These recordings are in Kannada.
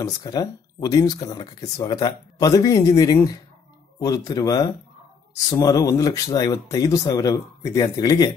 ನಮಸ್ಕಾರ. ಉದಯ ನ್ಯೂಸ್ ಕರ್ನಾಟಕಕ್ಕೆ ಸ್ವಾಗತ. ಪದವಿ ಇಂಜಿನಿಯರಿಂಗ್ ಓದುತ್ತಿರುವ ಸುಮಾರು ಒಂದು ಲಕ್ಷದ ಐವತ್ತೈದು ಸಾವಿರ ವಿದ್ಯಾರ್ಥಿಗಳಿಗೆ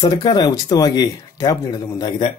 ಸರ್ಕಾರ ಉಚಿತವಾಗಿ ಟ್ಯಾಬ್ ನೀಡಲು ಮುಂದಾಗಿದೆ.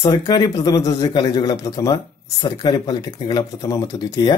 ಸರ್ಕಾರಿ ಪ್ರಥಮ ದರ್ಜೆ ಕಾಲೇಜುಗಳ ಪ್ರಥಮ, ಸರ್ಕಾರಿ ಪಾಲಿಟೆಕ್ನಿಕ್ಗಳ ಪ್ರಥಮ ಮತ್ತು ದ್ವಿತೀಯ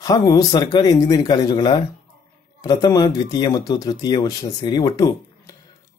ಹಾಗೂ ಸರ್ಕಾರಿ ಇಂಜಿನಿಯರಿಂಗ್ ಕಾಲೇಜುಗಳ ಪ್ರಥಮ, ದ್ವಿತೀಯ ಮತ್ತು ತೃತೀಯ ವರ್ಷ ಸೇರಿ ಒಟ್ಟು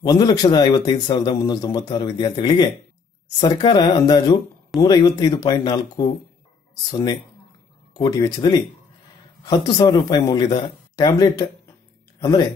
ಒಂದು ಲಕ್ಷದ ಐವತ್ತೈದು ಸಾವಿರದ ಮುನ್ನೂರ ತೊಂಬತ್ತಾರು ವಿದ್ಯಾರ್ಥಿಗಳಿಗೆ ಸರ್ಕಾರ ಅಂದಾಜು ನೂರ ಐವತ್ತೈದು ಪಾಯಿಂಟ್ ನಾಲ್ಕು ಸೊನ್ನೆ ಕೋಟಿ ವೆಚ್ಚದಲ್ಲಿ ಹತ್ತು ಸಾವಿರ ರೂಪಾಯಿ ಮೌಲ್ಯದ ಟ್ಯಾಬ್ಲೆಟ್, ಅಂದರೆ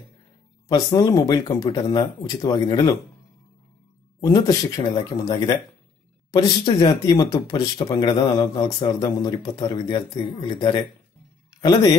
ಪರ್ಸನಲ್ ಮೊಬೈಲ್ ಕಂಪ್ಯೂಟರ್ನ ಉಚಿತವಾಗಿ ನೀಡಲು ಉನ್ನತ ಶಿಕ್ಷಣ ಇಲಾಖೆ ಮುಂದಾಗಿದೆ. ಪರಿಶಿಷ್ಟ ಜಾತಿ ಮತ್ತು ಪರಿಶಿಷ್ಟ ಪಂಗಡದ ನಲವತ್ನಾಲ್ಕು ಸಾವಿರದ ಮುನ್ನೂರ ಇಪ್ಪತ್ತಾರು ವಿದ್ಯಾರ್ಥಿಗಳಿದ್ದಾರೆ. ಅಲ್ಲದೆ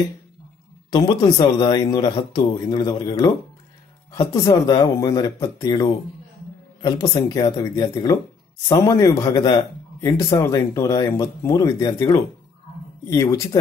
ತೊಂಬತ್ತೊಂದು ಸಾವಿರದ ಇನ್ನೂರ ಹತ್ತು ಹಿಂದುಳಿದ ವರ್ಗಗಳು, ಹತ್ತು ಸಾವಿರದ ಒಂಬೈನೂರ ಎಪ್ಪತ್ತೇಳು ಅಲ್ಪಸಂಖ್ಯಾತ ವಿದ್ಯಾರ್ಥಿಗಳು, ಸಾಮಾನ್ಯ ವಿಭಾಗದ ಎಂಟು ಸಾವಿರದ ಎಂಟುನೂರ ಎಂಬತ್ಮೂರು ವಿದ್ಯಾರ್ಥಿಗಳು ಈ ಉಚಿತ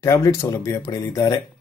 ಟ್ಯಾಬ್ಲೆಟ್ ಸೌಲಭ್ಯ ಪಡೆಯಲಿದ್ದಾರೆ.